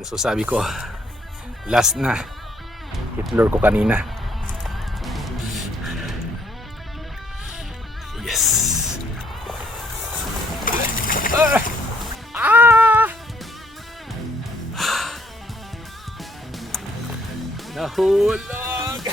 Yan, so sabi ko, last na. Hitler ko kanina. Yes. Ah! Ah! Nahulog!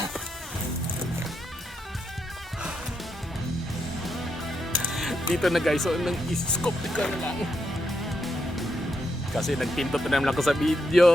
Dito na guys, so nang iscope ko na lang. Kasi nagpintot na naman ako sa video.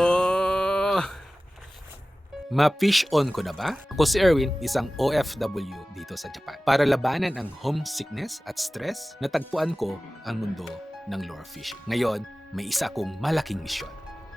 Ma-fish on ko na ba? Ako si Erwin, isang OFW dito sa Japan. Para labanan ang homesickness at stress, natagpuan ko ang mundo ng lure fishing. Ngayon, may isa kong malaking misyon.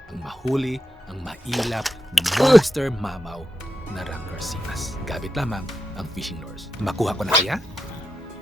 Ang mahuli, ang mailap na monster mamaw na Ranger Simas. Gamit lamang ang fishing lures. Makuha ko na kaya?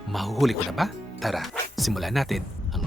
Mahuhuli ko na ba? Tara, simulan natin ang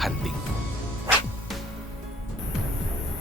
hunting.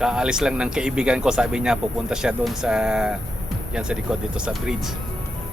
Kaalis lang ng kaibigan ko, sabi niya pupunta siya doon sa yan sa likod dito sa bridge.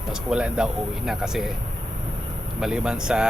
Tapos wala daw uwi na kasi maliban sa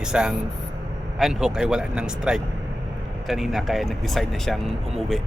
isang unhook ay wala ng strike kanina kaya nag-decide na siyang umuwi.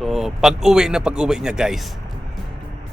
So pag uwi na pag uwi niya guys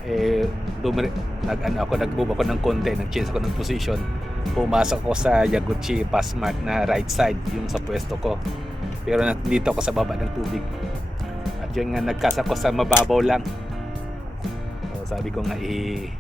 eh dumire, nag ano ako nag-move ako ng konti, nag-change ako ng position. Pumasok ako sa Yaguchi Passmark na right side yung sa pwesto ko pero nandito ako sa baba ng tubig. At yun nga nagkas ako sa mababaw lang. So sabi ko nga i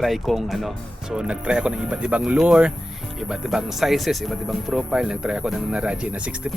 try kong ano. So nagtry ako ng iba't ibang lure iba't ibang sizes iba't ibang profile. Nagtry ako ng Naraji na 65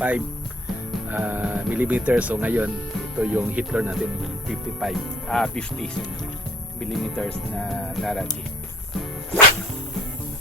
uh, millimeters. So ngayon ito yung hit lure natin 55 ah 50 millimeters na Naraji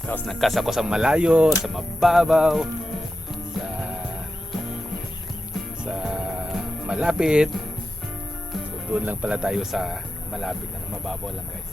tapos nagkas ako sa malayo sa mababaw malapit. So, doon lang pala tayo sa malapit na mababaw lang guys.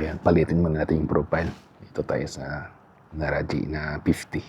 Yan, palitin muna natin yung profile. Dito tayo sa Naraji na 50.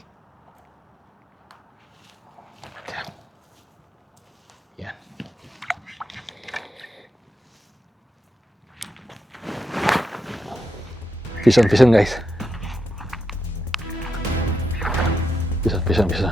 Yan. Yan. Fish on, fish on guys. Pisan, pisan, pisan.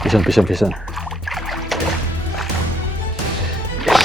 Pisan, pisan, pisan. Yes.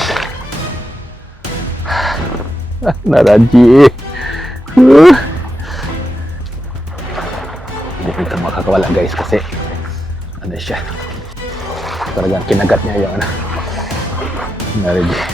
Naraji. Uh. Hindi kita makakawala guys kasi ano siya. Talagang kinagat niya yung ano. Naraji.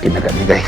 Guys.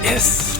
Yes!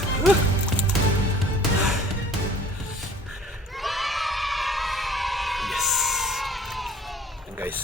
Yes! Yan guys.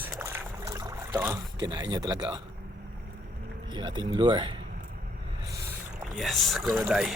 Ito oh, kinain niya talaga oh. Yung ating lure. Yes, Gorodai.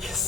Yes!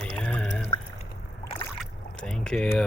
Ayan. Thank you.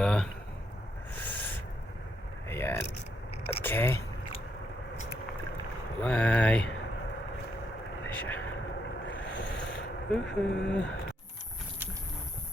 Ayan. Okay. Bye. Ayan.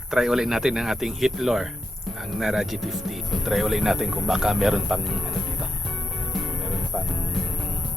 Try ulit natin ang ating hit lure. Ang Nara G50. So, try ulit natin kung baka meron pang ano dito. Meron pang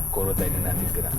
kuroday na natin tira.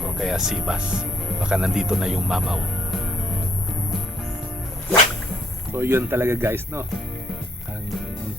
O kaya sibas. Baka nandito na yung mamaw. So yun talaga guys no. Ang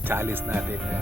challenge natin na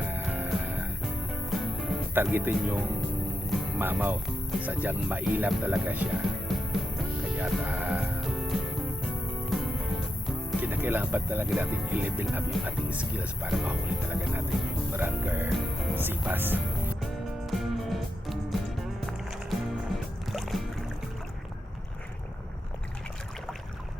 targetin yung mamaw. Sadyang mailap talaga siya. Kaya na kinakailangan talaga natin i-level up yung ating skills para mahuli talaga natin yung Branker Sipas.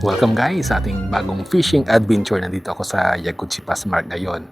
Welcome guys sa ating bagong fishing adventure. Nandito ako sa Yaguchi Passmark ngayon.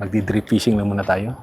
Magdi-drip fishing lang muna tayo.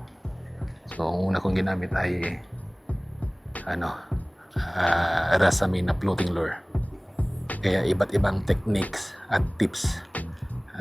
So, ang una kong ginamit ay ano, uh, Rasami na floating lure. Kaya iba't ibang techniques at tips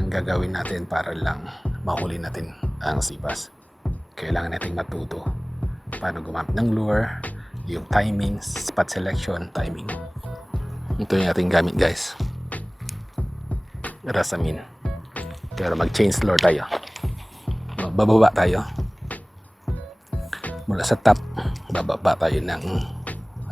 ang gagawin natin para lang mahuli natin ang sibas. Kailangan nating matuto paano gumamit ng lure, yung timing, spot selection, timing. Ito yung ating gamit guys. Rasamin. Pero mag-change lure tayo. Bababa tayo. Mula sa top, bababa tayo ng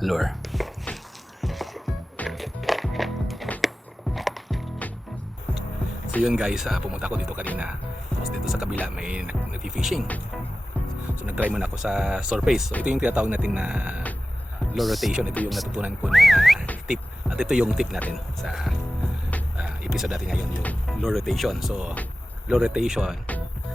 lure. So yun guys, ah, pumunta ako dito kanina. Tapos dito sa kabila may nag- nag-fishing. So nag-try muna ako sa surface. So ito yung tinatawag natin na low rotation. Ito yung natutunan ko na. At ito yung tip natin sa ah, episode natin ngayon, yung low rotation. So low rotation.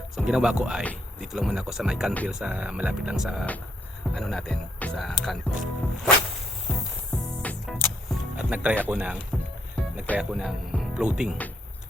So ang ginawa ko ay dito lang muna ako sa may cantil sa malapit lang sa ano natin sa kanto. At nag-try ako ng nag-try ako ng floating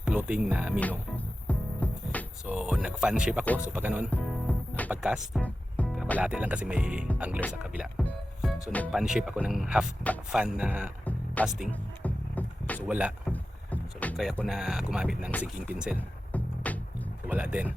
floating na minnow. So, nag-fan shape ako. So, pag ganun, ah, pag-cast, kalahati lang kasi may angler sa kabila. So, nag-fan shape ako ng half fan na casting. So, wala. So, nag-try ako na gumamit ng sinking pencil. So, wala din.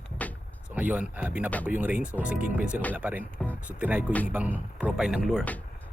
So, ngayon, ah, binaba ko yung range. So, sinking pencil, wala pa rin. So, tinry ko yung ibang profile ng lure.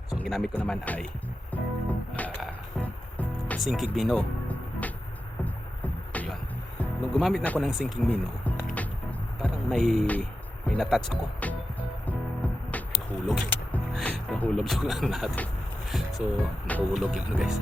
So, ang ginamit ko naman ay ah, sinking minnow yun. Nung gumamit na ako ng sinking minnow, parang may may natouch ako. Nahulog. nahulog yung natin. So, nahulog yung ano guys.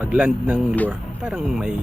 Pag land ng lure, parang may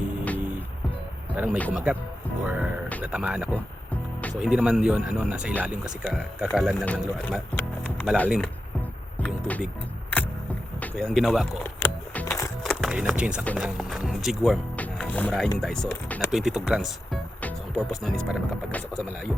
parang may kumagat or natamaan ako. So, hindi naman yon ano, nasa ilalim kasi ka, kakalan lang ng lure at ma- malalim yung tubig. Kaya ang ginawa ko, ay nag-change ako ng jig worm na mumurahin yung Daiso na 22 grams. So ang purpose nun is para makapag-cast ako sa malayo.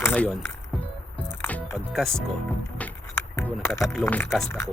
So ngayon, pag-cast ko, oh, nakatatlong cast ako.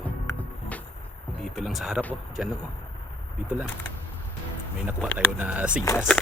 Dito lang sa harap oh, dyan oh. Dito lang. May nakuha tayo na silas.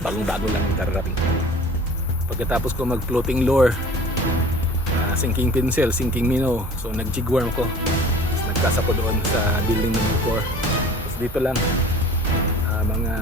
Bagong-bago lang yung kararating. Pagkatapos ko mag-floating lure, ah, sinking pencil, sinking minnow. So nag-jig worm ko. Tapos nagkasa ko doon sa building number 4. Tapos dito lang, ah, mga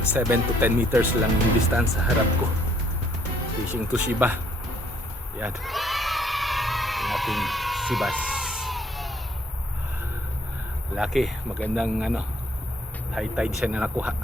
7 to 10 meters lang yung distance sa harap ko. Fishing to Shiba. Yan. Yung ating Shibas. Laki, magandang ano, high tide siya na nakuha.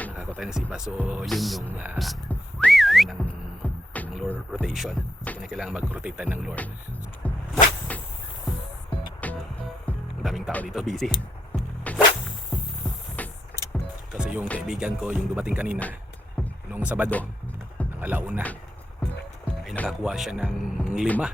Nakakuha tayo ng Shiba. So, yun yung ah, ano ng, ng lure rotation. So, kailangan mag-rotate ng lure. Daming tao dito, busy. Kasi yung kaibigan ko, yung dumating kanina, nung Sabado, ng alauna, ay nakakuha siya ng lima.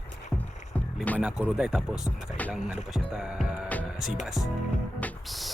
Lima na kuruday, tapos nakailang ano pa siya ta sibas.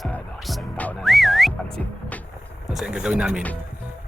Ano, maraming tao na nakapansin. Kasi ang gagawin namin,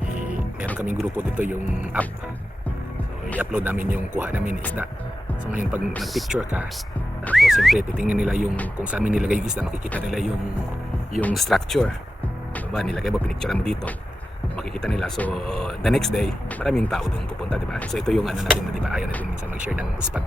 eh, meron kaming grupo dito yung app. So, i-upload namin yung kuha namin isda. So ngayon pag nag-picture ka, tapos siyempre titingnan nila yung kung saan nilagay yung isda, makikita nila yung yung structure. Diba? Nilagay mo, pinicture mo dito. Makikita nila. So the next day, maraming tao doon pupunta, di ba? So ito yung ano natin, di ba? Ayaw natin minsan mag-share ng spot.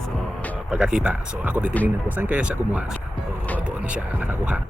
So pagkakita, so ako titingnan ko, saan kaya siya kumuha? So doon siya nakakuha.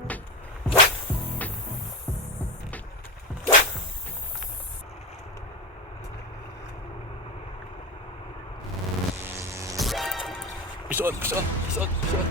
Pison, pison, pison, pison.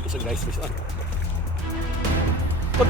Pison guys, pison. Ito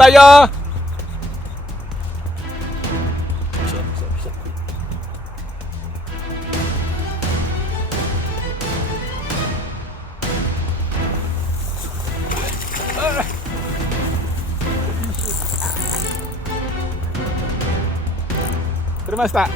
ました。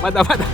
まだまだ。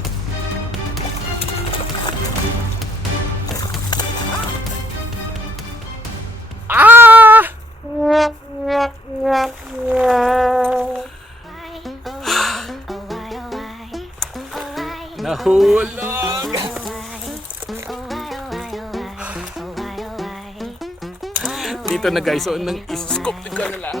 Na guys, so nang iscope ko na lang.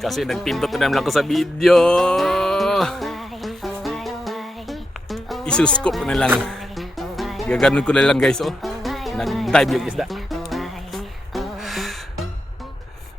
Kasi nagpindot na naman ako sa video. Isuscope ko na lang. Gaganon ko na lang guys, oh. Nag-dive yung isda.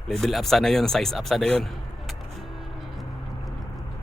Level up sana yon, size up sana yon.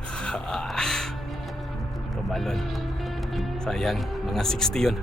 Tumalon. Sayang, mga 60 yon.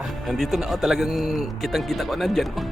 Ah, nandito na oh, talagang kitang-kita ko na dyan. Oh.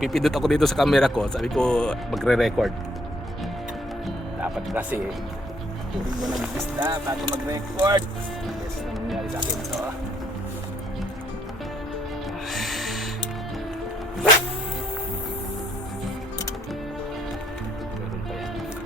Nagpipindot ako dito sa camera ko. Sabi ko, magre-record. Dapat kasi, turi mo ng isda bago mag-record. Yes, nangyari sa akin ito.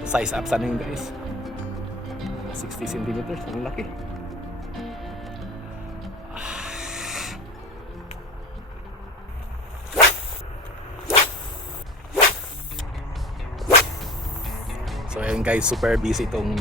Size up sana yun guys. 60 centimeters, ang laki. Guys, super busy itong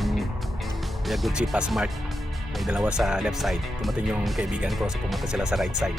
Yaguchi Passmart. May dalawa sa left side. Tumating yung kaibigan ko, so pumunta sila sa right side.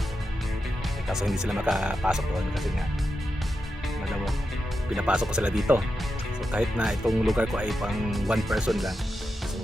Eh, Kaso hindi sila makapasok doon kasi nga madamo. Pinapasok ko sila dito. So kahit na itong lugar ko ay pang one person lang. So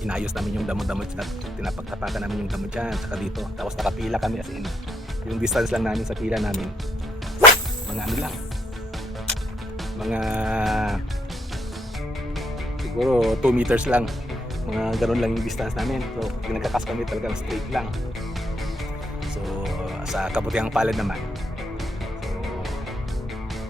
inayos namin yung damo-damo, tinap- tinapagtapakan namin yung damo dyan, saka dito. Tapos nakapila kami as in. Yung distance lang namin sa pila namin. Mga ano lang. Mga siguro 2 meters lang. Mga ganun lang yung distance namin. So, pag nagkakas kami talagang straight lang. So, sa kabutihang palad naman. So,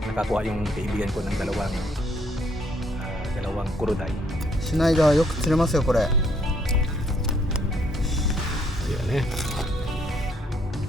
nakakuha yung kaibigan ko ng dalawang ah, dalawang kuruday. シュナイダーよく釣れますよこれ Yun eh.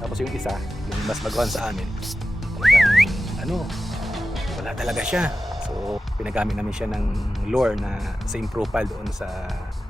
Tapos yung isa, yung mas baguhan sa amin, talagang ano, wala talaga siya. So, pinagamit namin siya ng lure na same profile doon sa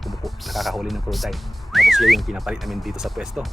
kumupo, nakakahuli ng cruday. Tapos yun yung pinapalit namin dito sa pwesto.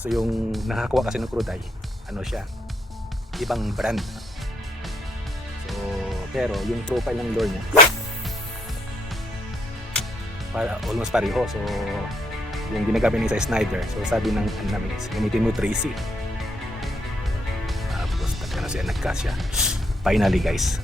So, yung nakakuha kasi ng cruday, ano siya, ibang brand. So, pero yung profile ng lure niya, para, almost pareho. So, yung ginagamit niya sa Snyder. So sabi ng ano namin, gamitin mo Tracy. Tapos talaga na siya nagkasya. Finally guys,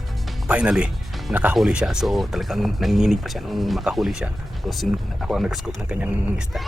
finally, nakahuli siya. So talagang nanginginig pa siya nung makahuli siya. So sin- ako ang nag-scoop ng kanyang isda.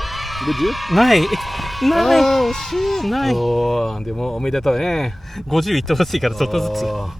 Did you? ないないあー惜しいない Oh, hindi mo umida to eh. 50いってほしいからちょっとずつ Oh.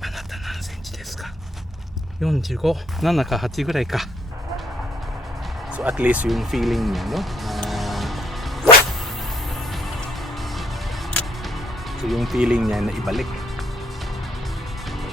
あなた何センチですか457か8ぐらいか So at least yung feeling niya, no? Na- yung feeling niya na ibalik.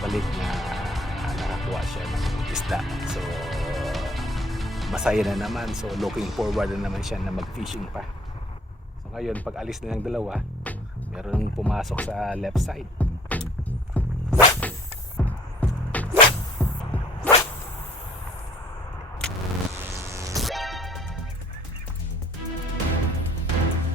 Ibalik na nakakuha siya ng isda. So masaya na naman. So looking forward na naman siya na mag-fishing pa. So ngayon, pag alis na ng dalawa, meron pumasok sa left side.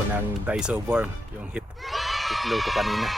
Ako ng Daiso worm, yung hit, hit ko kanina.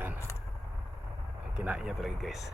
Yan. Ang kinain niya talaga guys.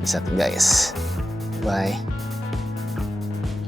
Isa guys. Bye.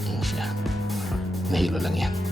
Ayan siya. Nahilo lang yan.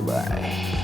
Bye-bye.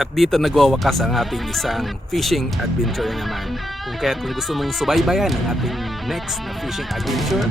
At dito nagwawakas ang ating isang fishing adventure na naman. Kung kaya kung gusto mong subaybayan ang ating next na fishing adventure,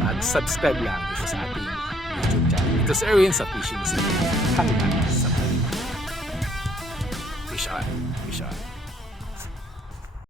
mag-subscribe lang dito sa ating YouTube channel. Ito si Erwin sa Fishing City. Hanggang